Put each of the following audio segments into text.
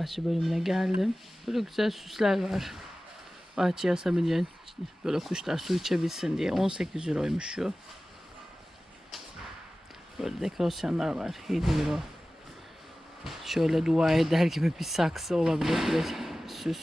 Bahçe bölümüne geldim. Böyle güzel süsler var. Bahçeye asabileceğin böyle kuşlar su içebilsin diye 18 euroymuş şu. Böyle dekorasyonlar var. 7 euro. Şöyle dua eder gibi bir saksı olabilir. De süs.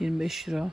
25 euro.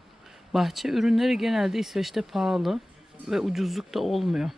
Bahçe ürünleri genelde İsveç'te pahalı ve ucuzluk da olmuyor.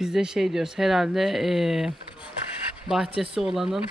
Biz de şey diyoruz herhalde eee, bahçesi olanın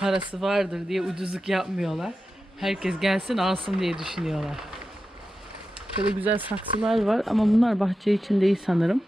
parası vardır diye ucuzluk yapmıyorlar. Herkes gelsin alsın diye düşünüyorlar. Şöyle güzel saksılar var ama bunlar bahçe için değil sanırım.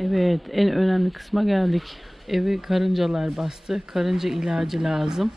Evet en önemli kısma geldik. Evi karıncalar bastı. Karınca ilacı lazım.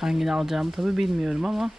Hangini alacağımı tabi bilmiyorum ama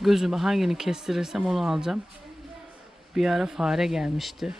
gözüme hangini kestirirsem onu alacağım. Bir ara fare gelmişti.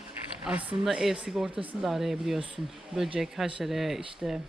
Aslında ev sigortasını da arayabiliyorsun. Böcek, haşere, işte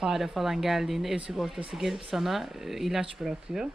fare falan geldiğinde ev sigortası gelip sana e, ilaç bırakıyor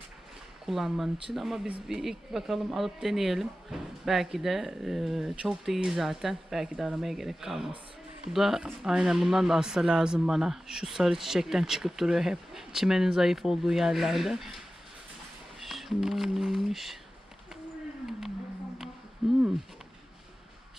kullanman için ama biz bir ilk bakalım alıp deneyelim. Belki de e, çok da iyi zaten. Belki de aramaya gerek kalmaz. Bu da aynen bundan da asla lazım bana. Şu sarı çiçekten çıkıp duruyor hep. Çimenin zayıf olduğu yerlerde. Şunlar neymiş? Hmm.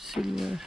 Silver.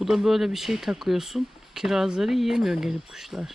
Bu da böyle bir şey takıyorsun. Kirazları yiyemiyor gelip kuşlar.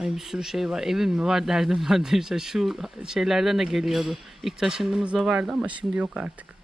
Ay bir sürü şey var. Evim mi var derdim var işte. Şu şeylerden de geliyordu. İlk taşındığımızda vardı ama şimdi yok artık.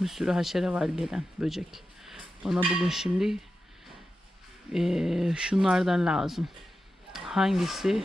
Bir sürü haşere var gelen böcek. Bana bugün şimdi eee, şunlardan lazım. Hangisi?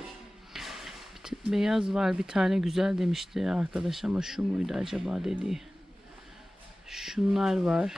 Beyaz var bir tane güzel demişti arkadaş ama şu muydu acaba dediği. Şunlar var.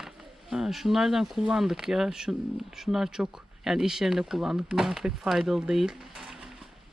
Ha, şunlardan kullandık ya. Şun, şunlar çok yani iş yerinde kullandık. Bunlar pek faydalı değil.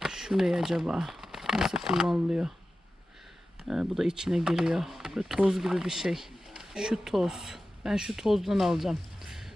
Şu ne acaba? Nasıl kullanılıyor? Ha, bu da içine giriyor. Böyle toz gibi bir şey. Şu toz. Ben şu tozdan alacağım.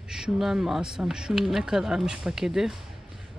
Şundan mı alsam? Şu ne kadarmış paketi?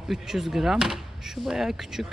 300 gram. Şu bayağı küçük.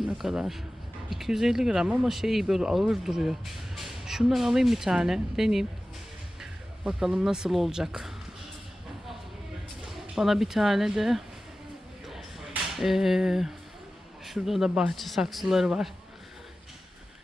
Ne kadar? 250 gram ama şey böyle ağır duruyor. Şundan alayım bir tane. Deneyeyim. Bakalım nasıl olacak. Bana bir tane de eee, şurada da bahçe saksıları var.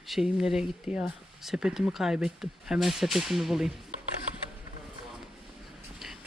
Şeyim nereye gitti ya? Sepetimi kaybettim. Hemen sepetimi bulayım.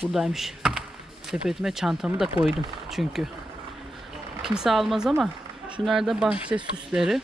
Buradaymış. Sepetime çantamı da koydum çünkü. Kimse almaz ama şunlar da bahçe süsleri.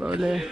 Böyle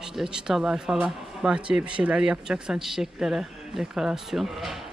işte çıtalar falan. Bahçeye bir şeyler yapacaksan çiçeklere dekorasyon.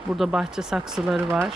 Burada bahçe saksıları var.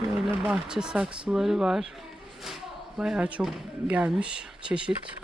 Şöyle bahçe saksıları var. Bayağı çok gelmiş çeşit.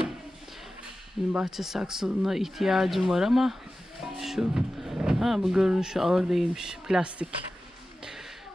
Benim bahçe saksına ihtiyacım var ama şu ha bu görünüşü ağır değilmiş. Plastik.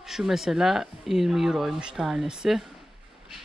Şu mesela 20 euroymuş tanesi.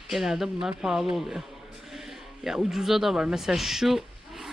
Genelde bunlar pahalı oluyor. Ya ucuza da var. Mesela şu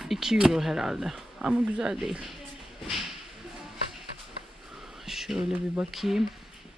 2 euro herhalde. Ama güzel değil. Şöyle bir bakayım.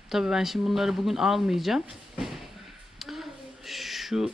Tabii ben şimdi bunları bugün almayacağım. Şu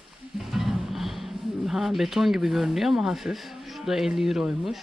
ha beton gibi görünüyor ama hafif. Şu da 50 euroymuş.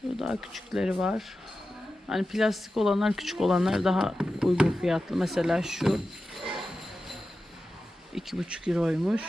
Şu daha küçükleri var. Hani plastik olanlar küçük olanlar daha uygun fiyatlı. Mesela şu 2,5 euroymuş.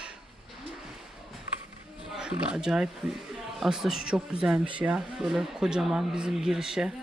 Şu da acayip bir... Aslında şu çok güzelmiş ya. Böyle kocaman bizim girişe.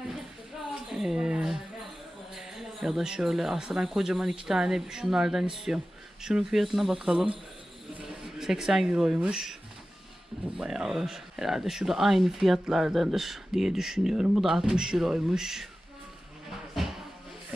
Ee, ya da şöyle aslında ben kocaman iki tane şunlardan istiyorum. Şunun fiyatına bakalım. 80 euroymuş. Bu bayağı ağır. Herhalde şu da aynı fiyatlardandır diye düşünüyorum. Bu da 60 euroymuş.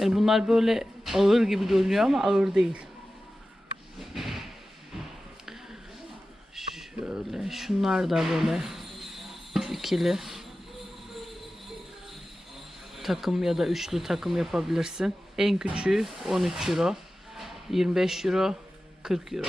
Yani bunlar böyle ağır gibi görünüyor ama ağır değil. Şöyle şunlar da böyle ikili takım ya da üçlü takım yapabilirsin. En küçüğü 13 euro. 25 euro 40 euro.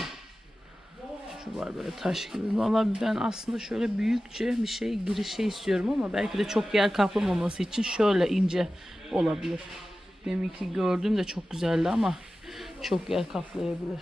Şu var böyle taş gibi. Valla ben aslında şöyle büyükçe bir şey girişe istiyorum ama belki de çok yer kaplamaması için şöyle ince olabilir. Deminki gördüğüm de çok güzeldi ama çok yer kaplayabilir.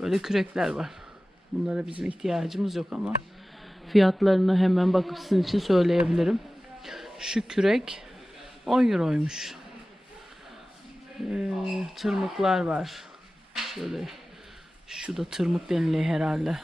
Böyle kürekler var. Bunlara bizim ihtiyacımız yok ama Fiyatlarını hemen bakıp sizin için söyleyebilirim. Şu kürek 10 euroymuş. Ee, tırmıklar var. Şöyle şu da tırmık deniliyor herhalde.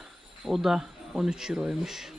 O da 13 euroymuş.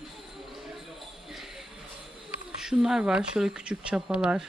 Şunlar var. Şöyle küçük çapalar.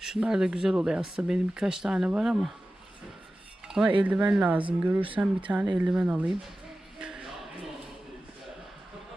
Şunlar da güzel oluyor aslında. Benim birkaç tane var ama. Ama eldiven lazım. Görürsem bir tane eldiven alayım.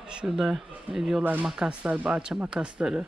Şurada ne diyorlar makaslar, bahçe makasları.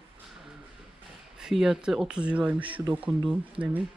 Fiyatı 30 euroymuş şu dokunduğum demin.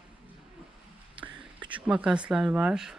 Küçük makaslar var.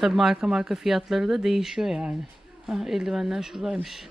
Tabi marka marka fiyatları da değişiyor yani. Ha, eldivenler şuradaymış.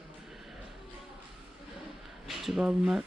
Acaba bunlar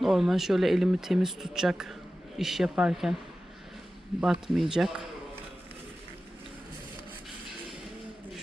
normal şöyle elimi temiz tutacak iş yaparken batmayacak.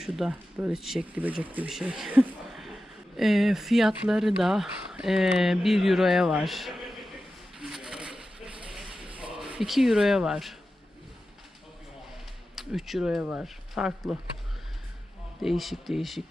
Şu da böyle çiçekli böcekli bir şey. E, fiyatları da e, 1 euroya var. 2 euroya var. 3 euroya var. Farklı. Değişik değişik.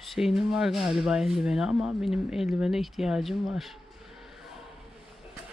Hüseyin'in var galiba eldiveni ama benim eldivene ihtiyacım var.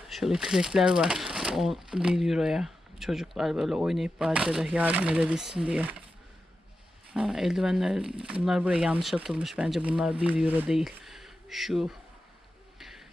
Şöyle kürekler var. O 1 euroya. Çocuklar böyle oynayıp bahçede yardım edebilsin diye. Ha, eldivenler bunlar buraya yanlış atılmış bence bunlar 1 euro değil. Şu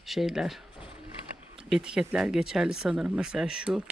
şeyler etiketler geçerli sanırım. Mesela şu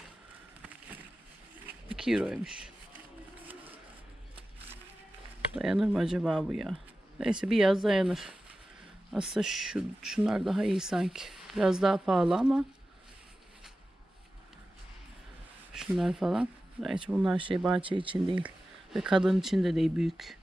2 euroymuş. Dayanır mı acaba bu ya? Neyse bir yaz dayanır. Aslında şu şunlar daha iyi sanki. Biraz daha pahalı ama şunlar falan. Hiç bunlar şey bahçe için değil. Ve kadın için de değil büyük.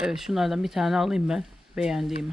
Evet şunlardan bir tane alayım ben. Beğendiğimi.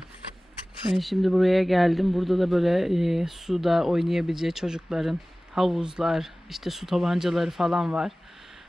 Ben şimdi buraya geldim. Burada da böyle e, suda oynayabileceği çocukların havuzlar, işte su tabancaları falan var.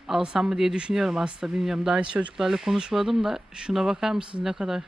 Alsam mı diye düşünüyorum aslında bilmiyorum. Daha hiç çocuklarla konuşmadım da şuna bakar mısınız ne kadar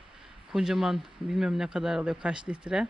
kocaman bilmiyorum ne kadar alıyor kaç litre.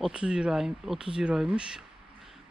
30 euro 30 euroymuş.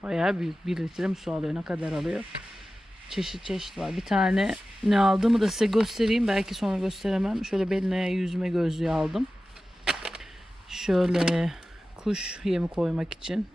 Bayağı büyük. 1 litre mi su alıyor? Ne kadar alıyor? Çeşit çeşit var. Bir tane ne aldığımı da size göstereyim. Belki sonra gösteremem. Şöyle beline yüzüme gözlüğü aldım. Şöyle kuş yemi koymak için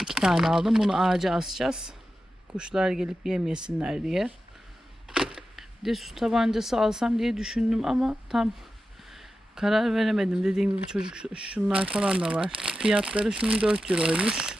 iki tane aldım. Bunu ağaca asacağız. Kuşlar gelip yem yesinler diye. Bir de su tabancası alsam diye düşündüm ama tam karar veremedim. Dediğim gibi çocuk şunlar falan da var. Fiyatları şunun 4 euroymuş.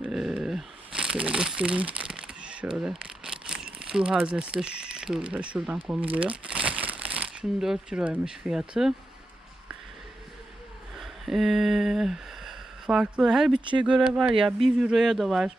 Ee, şöyle göstereyim. Şöyle su haznesi de şurada, şuradan konuluyor. Şunun 4 euroymuş fiyatı. Ee, farklı her bütçeye göre var ya 1 euroya da var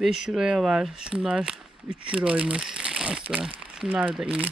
5 euroya var. Şunlar 3 euroymuş aslında şunlar da iyi.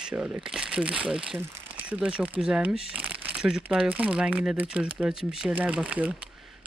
Şöyle küçük çocuklar için. Şu da çok güzelmiş. Çocuklar yok ama ben yine de çocuklar için bir şeyler bakıyorum.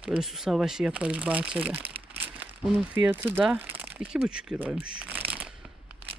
Böyle su savaşı yaparız bahçede. Bunun fiyatı da 2,5 euroymuş.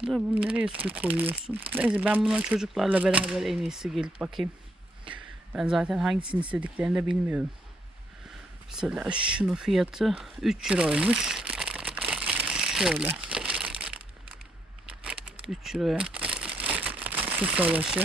Da bunu nereye su koyuyorsun? Neyse ben buna çocuklarla beraber en iyisi gelip bakayım ben zaten hangisini istediklerini de bilmiyorum. Mesela şunun fiyatı 3 euroymuş. Şöyle. 3 euroya su savaşı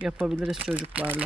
yapabiliriz çocuklarla.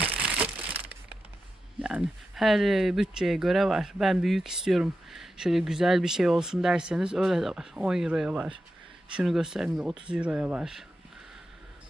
Yani her e, bütçeye göre var. Ben büyük istiyorum. Şöyle güzel bir şey olsun derseniz öyle de var. 10 euroya var. Şunu göstereyim 30 euroya var.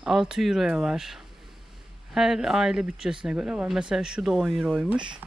6 euroya var. Her aile bütçesine göre var. Mesela şu da 10 euroymuş.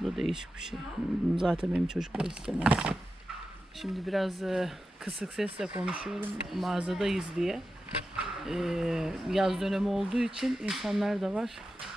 Bu değişik bir şey. Zaten benim çocuklar istemez. Şimdi biraz e, kısık sesle konuşuyorum. Mağazadayız diye. E, yaz dönemi olduğu için insanlar da var.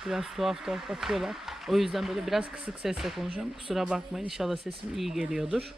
Biraz tuhaf tuhaf bakıyorlar. O yüzden böyle biraz kısık sesle konuşuyorum. Kusura bakmayın. İnşallah sesim iyi geliyordur.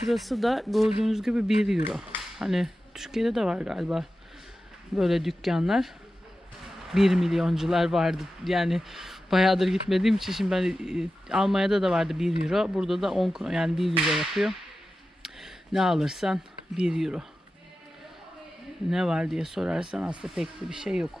Şurası da gördüğünüz gibi 1 euro. Hani Türkiye'de de var galiba böyle dükkanlar. 1 milyoncular vardı. Yani bayağıdır gitmediğim için şimdi ben e, Almanya'da da vardı 1 euro. Burada da 10 kron yani 1 euro yapıyor. Ne alırsan 1 euro. Ne var diye sorarsan aslında pek de bir şey yok.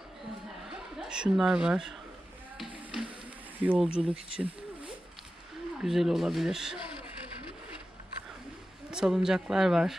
Şunlar var. Yolculuk için. Güzel olabilir. Salıncaklar var.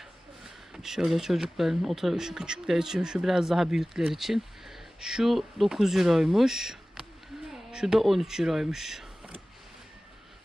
Şöyle çocukların o tarafı şu küçükler için, şu biraz daha büyükler için. Şu 9 euroymuş. Şu da 13 euroymuş.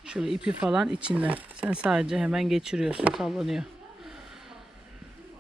Şöyle ipi falan içinde. Sen sadece hemen geçiriyorsun, sallanıyor.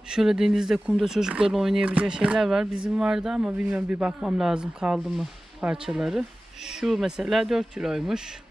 Şöyle denizde, kumda çocukların oynayabileceği şeyler var. Bizim vardı ama bilmiyorum bir bakmam lazım kaldı mı parçaları. Şu mesela 4 euroymuş.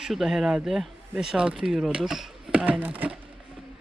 Şu da herhalde 5-6 eurodur. Aynen.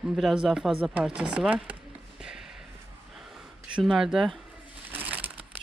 Biraz daha fazla parçası var. Şunlar da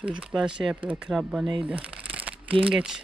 çocuklar şey yapıyor. Krabba neydi? Yengeç.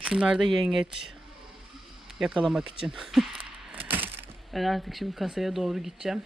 Şunlar da yengeç yakalamak için. ben artık şimdi kasaya doğru gideceğim.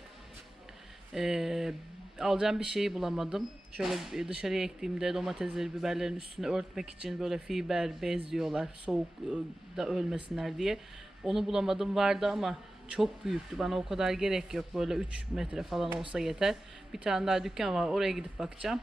Ee, alacağım bir şeyi bulamadım. Şöyle dışarıya ektiğimde domatesleri, biberlerin üstüne örtmek için böyle fiber bez diyorlar. Soğuk e, da ölmesinler diye. Onu bulamadım vardı ama çok büyüktü. Bana o kadar gerek yok. Böyle 3 metre falan olsa yeter. Bir tane daha dükkan var. Oraya gidip bakacağım.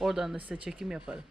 Oradan da size çekim yaparım.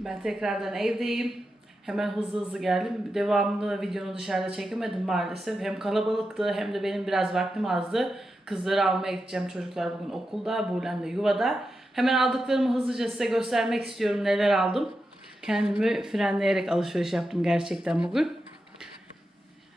Ben tekrardan evdeyim. Hemen hızlı hızlı geldim. Devamlı videonu dışarıda çekemedim maalesef. Hem kalabalıktı hem de benim biraz vaktim azdı. Kızları almaya gideceğim. Çocuklar bugün okulda, Buğlem de yuvada. Hemen aldıklarımı hızlıca size göstermek istiyorum neler aldım. Kendimi frenleyerek alışveriş yaptım gerçekten bugün.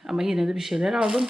Ama yine de bir şeyler aldım.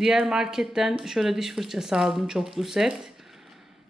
Diğer marketten şöyle diş fırçası aldım çoklu set.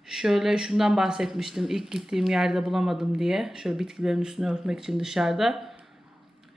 Şöyle şundan bahsetmiştim ilk gittiğim yerde bulamadım diye. Şöyle bitkilerin üstüne örtmek için dışarıda.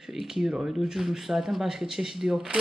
Şu 2 euroydu ucuzmuş zaten başka çeşidi yoktu.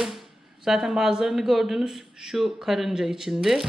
Zaten bazılarını gördünüz şu karınca içindi.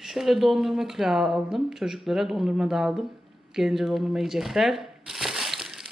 Şöyle dondurma külahı aldım. Çocuklara dondurma da aldım. Gelince dondurma yiyecekler.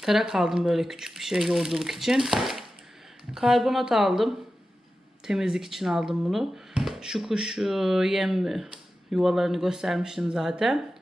Tarak aldım böyle küçük bir şey yolculuk için. Karbonat aldım. Temizlik için aldım bunu. Şu kuş yem yuvalarını göstermiştim zaten.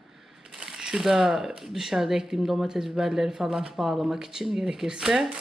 Şu da dışarıda eklediğim domates biberleri falan bağlamak için gerekirse.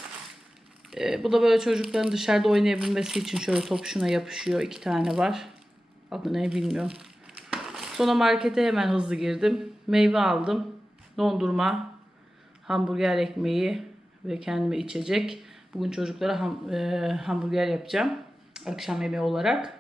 E, bu da böyle çocukların dışarıda oynayabilmesi için şöyle top şuna yapışıyor. iki tane var. Adı ne bilmiyorum. Sonra markete hemen hızlı girdim. Meyve aldım. Dondurma, hamburger ekmeği ve kendime içecek. Bugün çocuklara ham- e, hamburger yapacağım. Akşam yemeği olarak.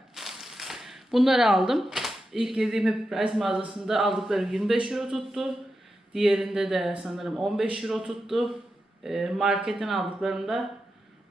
Bunları aldım. İlk girdiğim Happy Price mağazasında aldıkları 25 euro tuttu. Diğerinde de sanırım 15 euro tuttu. E, marketten aldıklarımda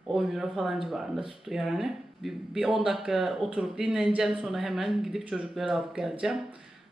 10 euro falan civarında tuttu yani. Bir, bir 10 dakika oturup dinleneceğim sonra hemen gidip çocukları alıp geleceğim.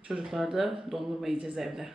Çocuklar da dondurma yiyeceğiz evde.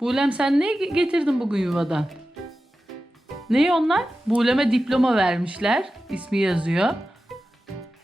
Buğlem sen ne getirdin bugün yuvadan? Ne onlar? Buğlem'e diploma vermişler. İsmi yazıyor.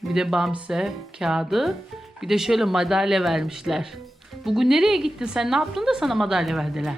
Bir de bamse kağıdı. Bir de şöyle madalya vermişler. Bugün nereye gittin sen? Ne yaptın da sana madalya verdiler?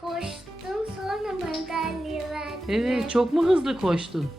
Koştum sonra madalya verdim. Evet, çok mu hızlı koştun?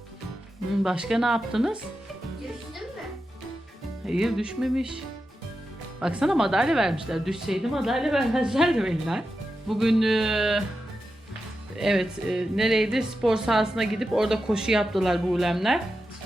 Hı, Başka ne yaptınız? Düştün mü? Hayır düşmemiş. Baksana madalya vermişler. Düşseydi madalya vermezlerdi Belinay. Bugün e, evet e, nereydi? Spor sahasına gidip orada koşu yaptılar bu ulemler.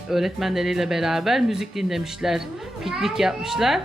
Öğretmenleriyle beraber müzik dinlemişler. Piknik yapmışlar.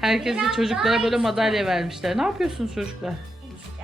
Herkese çocuklara böyle madalya vermişler. Ne yapıyorsunuz çocuklar? İşte.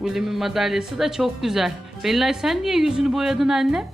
Ulem'in madalyası da çok güzel. Belinay sen niye yüzünü boyadın anne?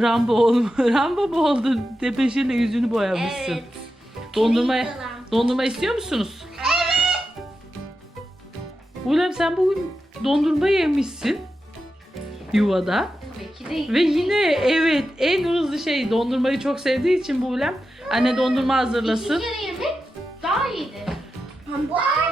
Rambo ol Rambo mu oldun? Tepeşirle yüzünü boyamışsın. Evet. Dondurma, dondurma istiyor musunuz? Evet. Bulem sen bugün dondurma yemişsin. Yuvada. Tabii ki de. Ve yine evet en hızlı şey dondurmayı çok sevdiği için Bulem. Anne dondurma hazırlasın. İki kere yemek daha iyidir.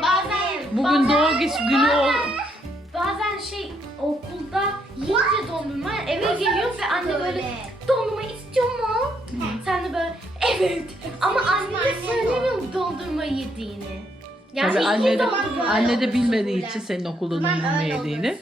Bazen. Bugün doğum günü ol. Bazen şey okulda yiyince dondurma eve geliyor ve anne böyle dondurma istiyor mu? Sen de böyle evet. Ama anne de söylemiyor bu dondurma yediğini. Yani Tabii anne de, dondurma. anne de bilmediği için senin okulda dondurma yediğini.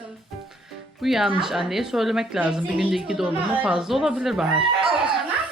Bu yanlış anneye söylemek lazım. Bir günde iki dondurma fazla olabilir Bahar.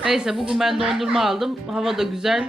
Neyse bugün ben dondurma aldım. Hava da güzel.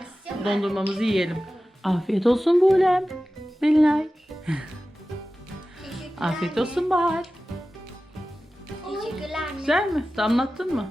Dondurmamızı yiyelim. Afiyet olsun Buğlem. Belinay. Afiyet olsun Bahar. Teşekkürler. Güzel mi? Damlattın mı?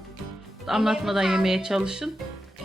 Damlatmadan yemeye çalışın.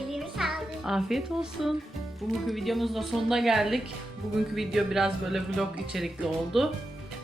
Elimi sağlık. Afiyet olsun. Bugünkü videomuzun da sonuna geldik. Bugünkü video biraz böyle vlog içerikli oldu.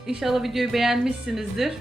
İnşallah videoyu beğenmişsinizdir.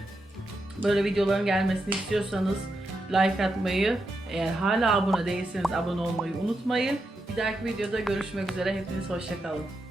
Böyle videoların gelmesini istiyorsanız like atmayı, eğer hala abone değilseniz abone olmayı unutmayın. Bir dahaki videoda görüşmek üzere. Hepiniz hoşçakalın.